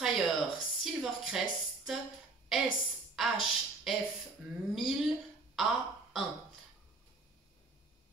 fryer Silvercrest SHF1000A1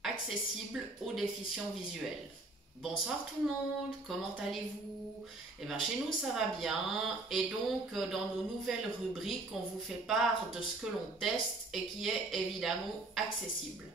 accessible aux déficients visuels. Bonsoir tout le monde, comment allez-vous? Eh bien chez nous ça va bien et donc euh, dans nos nouvelles rubriques on vous fait part de ce que l'on teste et qui est évidemment accessible.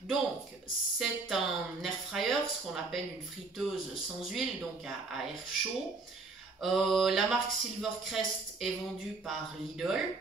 Donc c'est un air fryer, ce qu'on appelle une friteuse sans huile, donc à, air chaud. Euh, la marque Silvercrest est vendue par Lidl.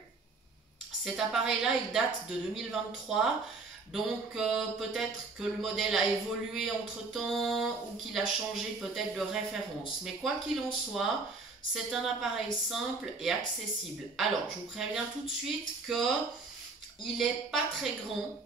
Cet appareil là il date de 2023 donc euh, peut-être que le modèle a évolué entre-temps ou qu'il a changé peut-être de référence. Mais quoi qu'il en soit, c'est un appareil simple et accessible. Alors, je vous préviens tout de suite qu'il n'est pas très grand.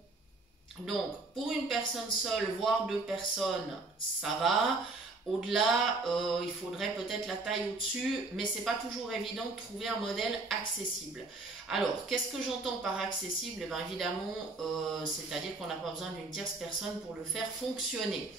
Donc, pour une personne seule, voire deux personnes, ça va. Au-delà, euh, il faudrait peut-être la taille au-dessus, mais c'est pas toujours évident de trouver un modèle accessible. Alors, qu'est-ce que j'entends par accessible? Eh bien, Évidemment, euh, c'est-à-dire qu'on n'a pas besoin d'une tierce personne pour le faire fonctionner.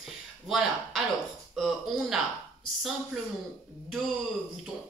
Voilà, alors, euh, on a simplement deux boutons,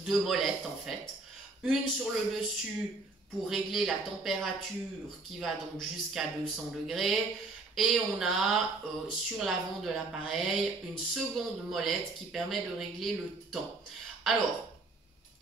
deux molettes en fait. Une sur le dessus pour régler la température qui va donc jusqu'à 200 degrés. Et on a euh, sur l'avant de l'appareil une seconde molette qui permet de régler le temps. Alors,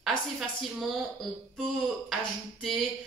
assez facilement, on peut ajouter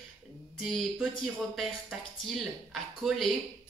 des petits repères tactiles à coller.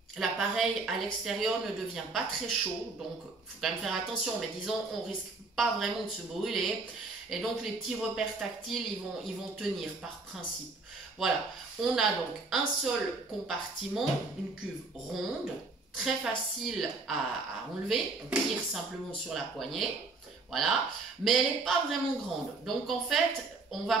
L'appareil à l'extérieur ne devient pas très chaud, donc il faut quand même faire attention, mais disons, on risque pas vraiment de se brûler. Et donc les petits repères tactiles, ils ils vont tenir par principe. Voilà, on a donc un seul compartiment, une cuve ronde, très facile à, enlever. On tire simplement sur la poignée. Voilà. Mais elle n'est pas vraiment grande. Donc en fait, on va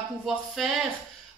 pouvoir faire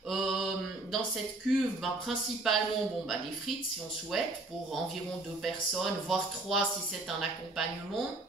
euh, dans cette cuve ben, principalement bon, ben, des frites si on souhaite pour environ deux personnes, voire trois si c'est un accompagnement.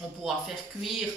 On pourra faire cuire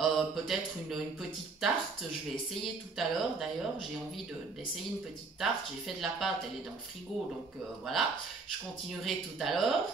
euh, peut-être une, petite tarte. Je vais essayer tout à l'heure d'ailleurs. J'ai envie d'essayer une petite tarte. J'ai fait de la pâte, elle est dans le frigo, donc euh, voilà. Je continuerai tout à l'heure.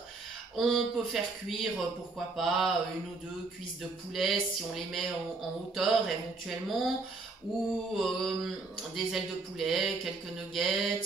On peut faire cuire, euh, pourquoi pas, une ou deux cuisses de poulet si on les met en, hauteur éventuellement, ou des ailes de poulet, quelques nuggets,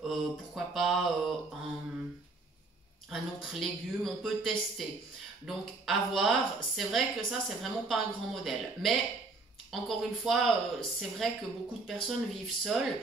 pourquoi pas un, autre légume, on peut tester. Donc à voir, c'est vrai que ça c'est vraiment pas un grand modèle, mais encore une fois, c'est vrai que beaucoup de personnes vivent seules.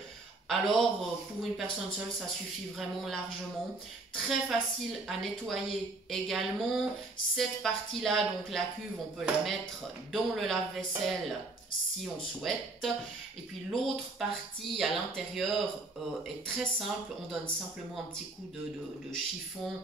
Alors, pour une personne seule, ça suffit vraiment largement. Très facile à nettoyer également. Cette partie-là, donc la cuve, on peut la mettre dans le lave-vaisselle si on souhaite. Et puis l'autre partie à l'intérieur euh, est très simple. On donne simplement un petit coup de, chiffon.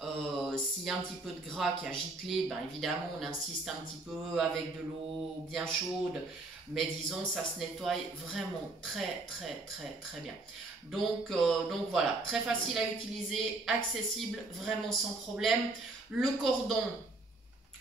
Euh, s'il y a un petit peu de gras qui a giclé, ben évidemment on insiste un petit peu avec de l'eau bien chaude mais disons, ça se nettoie vraiment très, très, très, très bien. Donc, euh, donc voilà, très facile à utiliser, accessible, vraiment sans problème. Le cordon,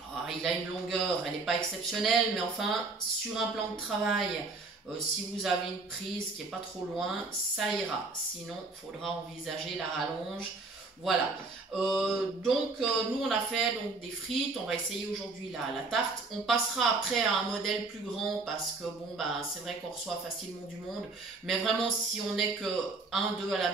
ah, il a une longueur, elle n'est pas exceptionnelle, mais enfin, sur un plan de travail, euh, si vous avez une prise qui n'est pas trop loin, ça ira. Sinon, il faudra envisager la rallonge voilà. Euh, donc, euh, nous, on a fait donc, des frites. On va essayer aujourd'hui la, la tarte. On passera après à un modèle plus grand parce que, bon, ben, c'est vrai qu'on reçoit facilement du monde. Mais vraiment, si on n'est que un, deux à la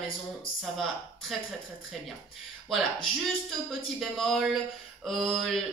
maison, ça va très, très, très, très bien. Voilà. Juste petit bémol. Euh,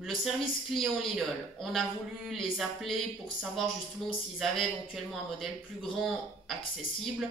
le service client Lidl, on a voulu les appeler pour savoir justement s'ils avaient éventuellement un modèle plus grand accessible.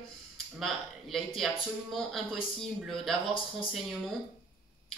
Ben, il a été absolument impossible d'avoir ce renseignement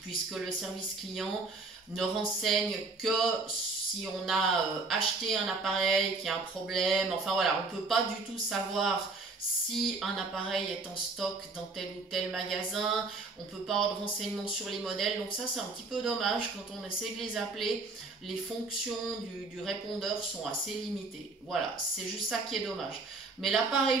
puisque le service client ne renseigne que si on a euh, acheté un appareil qui a un problème. Enfin voilà, on ne peut pas du tout savoir si un appareil est en stock dans tel ou tel magasin. On ne peut pas avoir de renseignements sur les modèles. Donc ça, c'est un petit peu dommage quand on essaie de les appeler. Les fonctions du répondeur sont assez limitées. Voilà, c'est juste ça qui est dommage. Mais l'appareil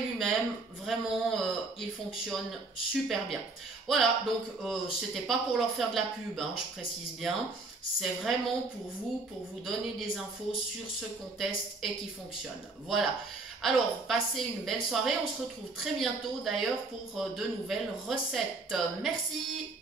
lui-même, vraiment, euh, il fonctionne super bien. Voilà, donc euh, c'était pas pour leur faire de la pub, hein, je précise bien. C'est vraiment pour vous, pour vous donner des infos sur ce qu'on teste et qui fonctionne. Voilà. Alors, passez une belle soirée. On se retrouve très bientôt d'ailleurs pour euh, de nouvelles recettes. Merci